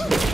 Huh.